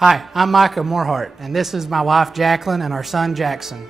Hi, I'm Micah Morehart, and this is my wife Jacqueline and our son Jackson.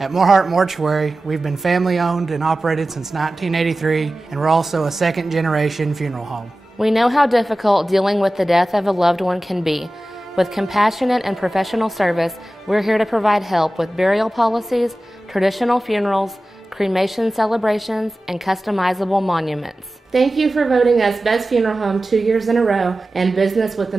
At Morehart Mortuary, we've been family owned and operated since 1983, and we're also a second generation funeral home. We know how difficult dealing with the death of a loved one can be. With compassionate and professional service, we're here to provide help with burial policies, traditional funerals, cremation celebrations, and customizable monuments. Thank you for voting us Best Funeral Home two years in a row and business with the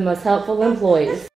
most helpful employees.